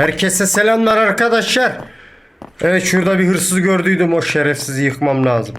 Herkese selamlar arkadaşlar. Evet şurada bir hırsız gördüydüm o şerefsizi yıkmam lazım.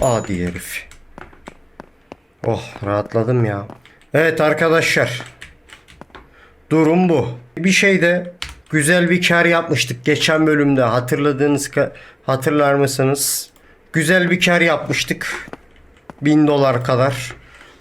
Adi herif. Oh rahatladım ya. Evet arkadaşlar. Durum bu. Bir şeyde güzel bir kar yapmıştık geçen bölümde hatırladığınız hatırlar mısınız? Güzel bir kar yapmıştık. 1000 dolar kadar.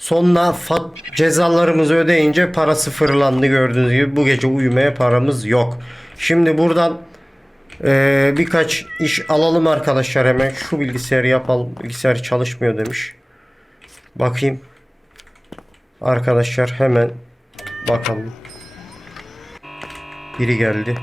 Sonra fat cezalarımızı ödeyince para sıfırlandı gördüğünüz gibi. Bu gece uyumaya paramız yok. Şimdi buradan eee, birkaç iş alalım arkadaşlar hemen. Şu bilgisayarı yapalım. Bilgisayar çalışmıyor demiş. Bakayım. Arkadaşlar hemen bakalım. Biri geldi.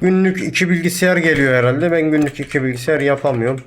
Günlük iki bilgisayar geliyor herhalde. Ben günlük iki bilgisayar yapamıyorum.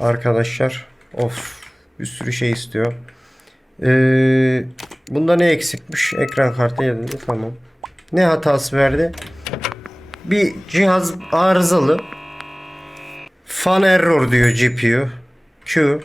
Arkadaşlar. Of. Bir sürü şey istiyor. Ee, bunda ne eksikmiş? Ekran kartı yazıldı. Tamam. Ne hatası verdi? Bir cihaz arızalı. Fan error diyor GPU. Q.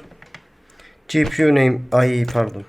GPU name. Ay pardon.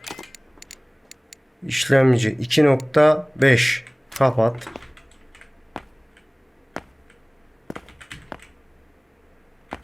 İşlemci 2.5 kapat.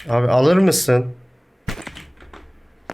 Abi alır mısın?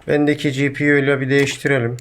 Bendeki GPU ile bir değiştirelim.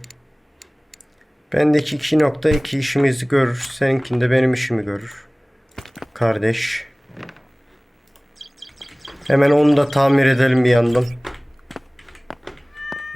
Bendeki 2.2 işimizi görür. Seninkinde benim işimi görür. Kardeş. Hemen onu da tamir edelim bir yandan.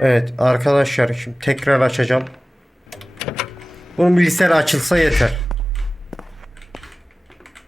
Evet arkadaşlar şimdi tekrar açacağım. Bunun bilgisayar açılsa yeter.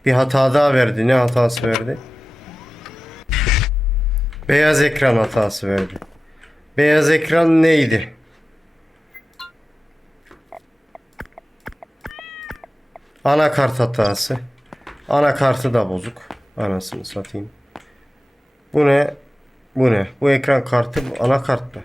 Bir hata daha verdi. Ne hatası verdi? Beyaz ekran hatası verdi. Beyaz ekran neydi? Anakart hatası. Anakartı da bozuk. Anasını satayım. Bu ne? Bu ne? Bu ekran kartı bu anakart mı?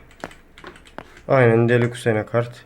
Aynen Deluxe anakart.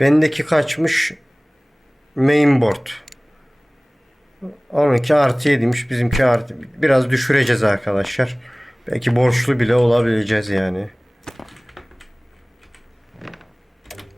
Bendeki kaçmış? Mainboard. 12 artı 7'miş bizimki artı. Biraz düşüreceğiz arkadaşlar. Belki borçlu bile olabileceğiz yani.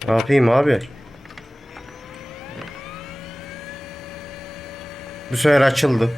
Ne yapayım abi? Bu sefer açıldı.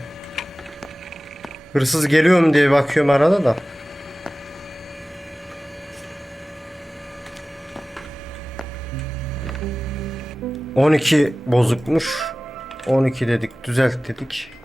Hırsız geliyor mu diye bakıyorum arada da. On iki bozukmuş. 12 dedik, düzelt dedik.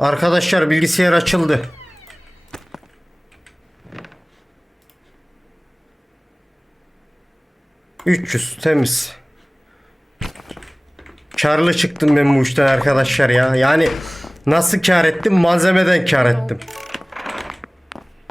Arkadaşlar bilgisayar açıldı. ...300 temiz. Karlı çıktım ben bu işten arkadaşlar ya. Yani nasıl kar ettim? Malzemeden kar ettim.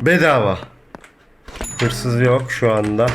Bedava. Hırsız yok şu anda.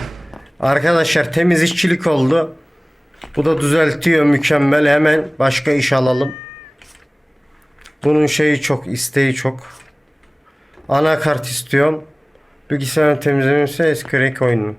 Arkadaşlar temiz işçilik oldu. Bu da düzeltiyor mükemmel. Hemen başka iş alalım. Bunun şeyi çok, isteği çok. Anakart istiyorum. Bilgisayarın temizlemesi eski rek oyunu.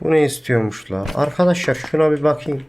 Bu ne istiyormuş la? Arkadaşlar şuna bir bakayım.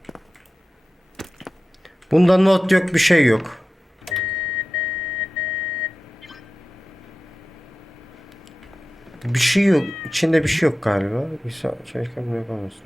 Bunda not yok bir şey yok. Bir şey yok. İçinde bir şey yok galiba. Bir sa- çalışkan yapamazsın.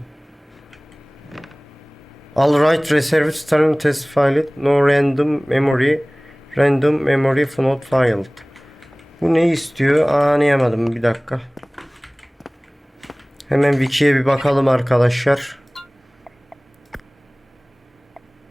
Alright reserved starting test filed. No random memory. Random memory not filed. Bu ne istiyor? Anlayamadım bir dakika. Hemen wiki'ye bir bakalım arkadaşlar.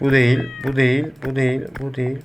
Bu değil, bu değil, bu değil, bu değil.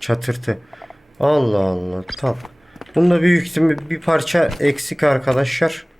Çatırtı. Allah Allah. Tamam. Bunda büyük ihtimal bir parça eksik arkadaşlar.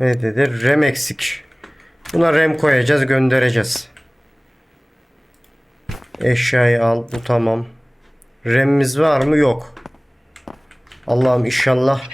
Ne dedi? RAM eksik. Buna RAM koyacağız, göndereceğiz. Eşyayı al. Bu tamam. RAM'imiz var mı? Yok. Allah'ım inşallah.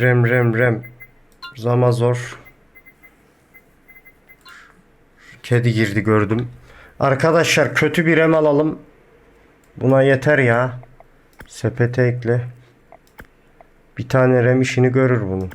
RAM RAM RAM. Zama zor. Kedi girdi gördüm. Arkadaşlar kötü bir RAM alalım. Buna yeter ya. Sepete ekle. Bir tane RAM işini görür bunun.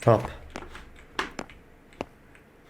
Tap.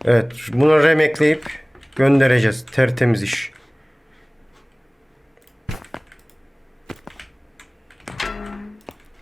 Evet. Buna RAM ekleyip Göndereceğiz. Tertemiz iş.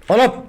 Anam.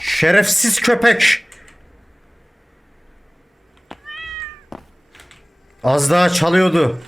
Şerefsiz köpek. Az daha çalıyordu.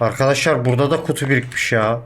Arkadaşlar burada da kutu birikmiş ya.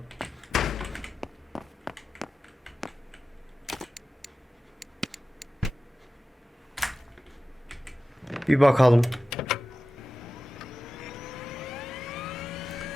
Bir bakalım.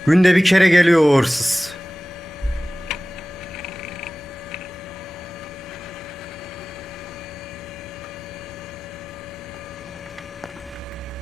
Günde bir kere geliyor o hırsız.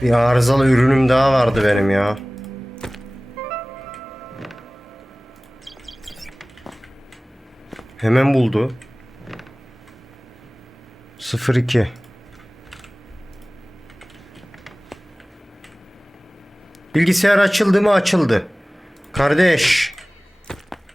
Bir arızalı ürünüm daha vardı benim ya. Hemen buldu. 02 Bilgisayar açıldı mı açıldı. Kardeş.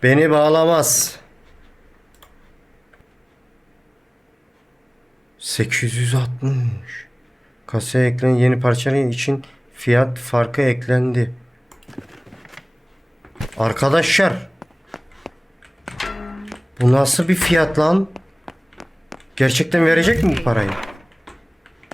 Beni bağlamaz. 860. Kasaya eklenen yeni parçaların için fiyat farkı eklendi. Arkadaşlar. Bu nasıl bir fiyat lan? Gerçekten verecek mi bu parayı?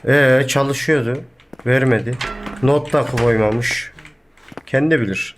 Ee çalışıyordu. Vermedi. Not da koymamış. Kendi bilir.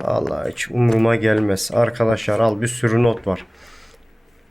Allah hiç umuruma gelmez. Arkadaşlar al bir sürü not var.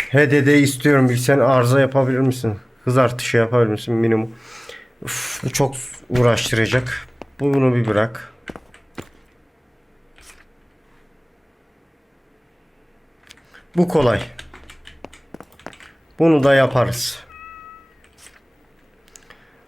HDD istiyorum. Bir sen arıza yapabilir misin? Hız artışı yapabilir misin minimum? Uf, çok uğraştıracak. Bunu bir bırak. Bu kolay. Bunu da yaparız.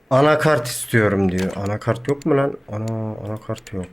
Anakart istiyorum diyor. Anakart yok mu lan? Ana anakart yok.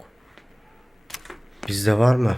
Bizde var mı?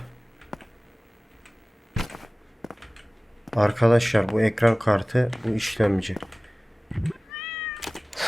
Arkadaşlar bu ekran kartı bu işlemci.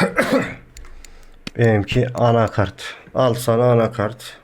Benimki anakart. Al sana anakart.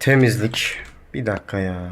Temizlik. Bir dakika ya.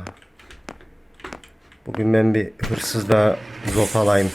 Bugün ben bir hırsız daha zopalayayım.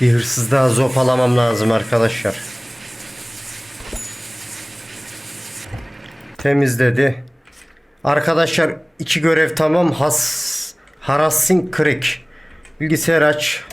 Bir hırsız daha zopalamam lazım arkadaşlar. Temizledi. Arkadaşlar iki görev tamam. Has Harassing Creek. Bilgisayar aç.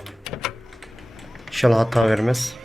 İnşallah hata vermez.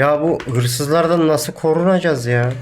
Ya bu hırsızlardan nasıl korunacağız ya?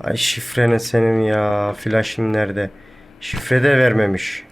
Ay şifreni senin ya. Flash'ın nerede? Şifre de vermemiş.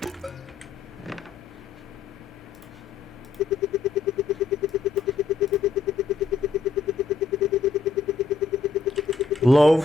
Love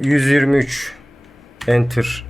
123 Enter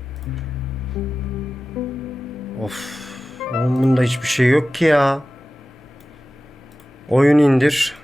Of Oğlum bunda hiçbir şey yok ki ya Oyun indir.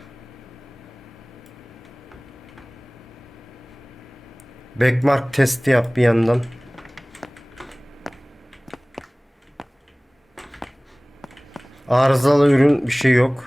Backmark testi yap bir yandan. Arızalı ürün bir şey yok.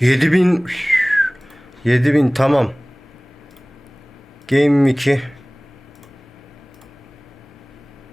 Yedi bin Yedi bin tamam. Game 2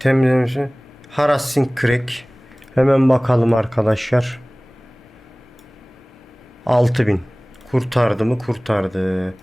Temizlemişi Harassing Crack Hemen bakalım arkadaşlar 6000 Kurtardı mı? Kurtardı.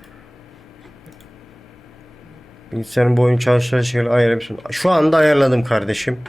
Bilgisayarın boyunu çalıştırarak şekilde ayarlamışsın. Şu anda ayarladım kardeşim.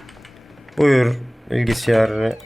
Buyur bilgisayarını.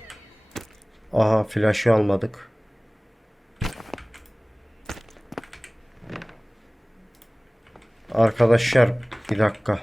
Aha flaşı almadık. Arkadaşlar bir dakika.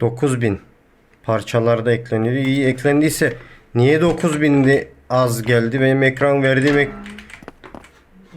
9000 parçalar da ekleniyor. İyi eklendiyse niye 9000'de az geldi? Benim ekran verdiğim ek-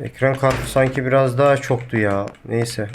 ekran kartı sanki biraz daha çoktu ya. Neyse.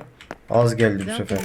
Az geldi bu sefer.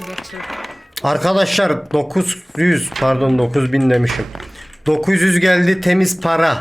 Arkadaşlar 900 pardon 9000 demişim. 900 geldi temiz para.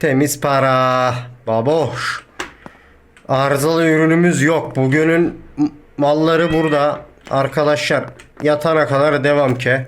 Temiz para. Baboş. Arızalı ürünümüz yok. Bugünün malları burada. Arkadaşlar yatana kadar devam ki.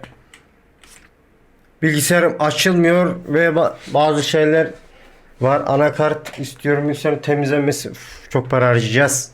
Bilgisayarım açılmıyor ve ba- bazı şeyler var. Anakart istiyorum. Bilgisayarın temizlenmesi. Üf, çok para harcayacağız.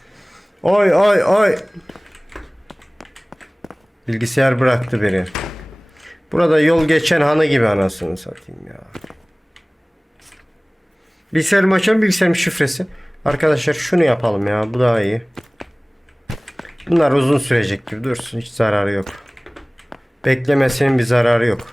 Oy oy oy. Bilgisayar bıraktı beni. Burada yol geçen hanı gibi anasını satayım ya. Bilgisayarımı açalım bilgisayarın şifresi. Arkadaşlar şunu yapalım ya bu daha iyi. Bunlar uzun sürecek gibi dursun hiç zararı yok. Beklemesinin bir zararı yok.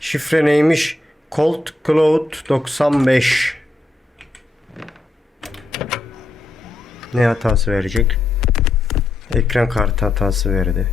Şifre neymiş? Cold Cloud 95. Ne hatası verecek? Ekran kartı hatası verdi.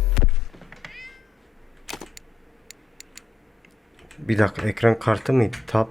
Bir dakika ekran kartı mıydı? Tab.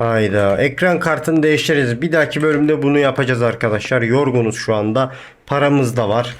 Hayda. Ekran kartını değiştiririz. Bir dahaki bölümde bunu yapacağız arkadaşlar. Yorgunuz şu anda. Paramız da var.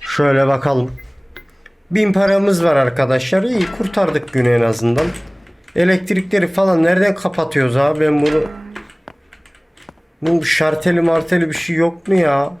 Şöyle bakalım. Bin paramız var arkadaşlar. İyi kurtardık günü en azından. Elektrikleri falan nereden kapatıyoruz abi? Ben bunu bu şarteli marteli bir şey yok mu ya?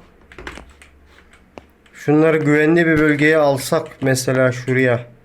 Şunları güvenli bir bölgeye alsak mesela şuraya.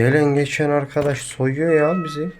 Gelen geçen arkadaş soyuyor ya bizi.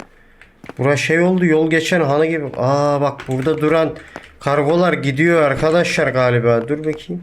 Bura şey oldu yol geçen hanı gibi. Aa bak burada duran kargolar gidiyor arkadaşlar galiba. Dur bakayım.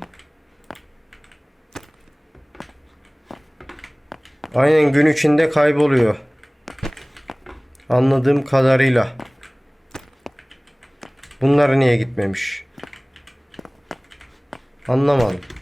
Aynen gün içinde kayboluyor. Anladığım kadarıyla. Bunlar niye gitmemiş? Anlamadım.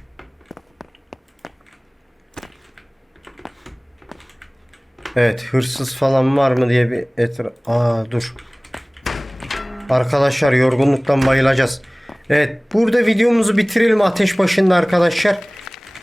Evet hırsız falan var mı diye bir etra... Aa dur. Arkadaşlar yorgunluktan bayılacağız. Evet burada videomuzu bitirelim ateş başında arkadaşlar.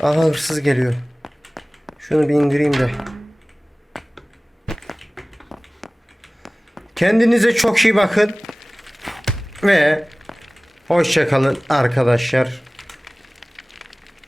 Aha hırsız geliyor. Şunu bir indireyim de. Kendinize çok iyi bakın. Ve hoşçakalın arkadaşlar.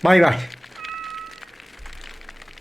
Bay bay.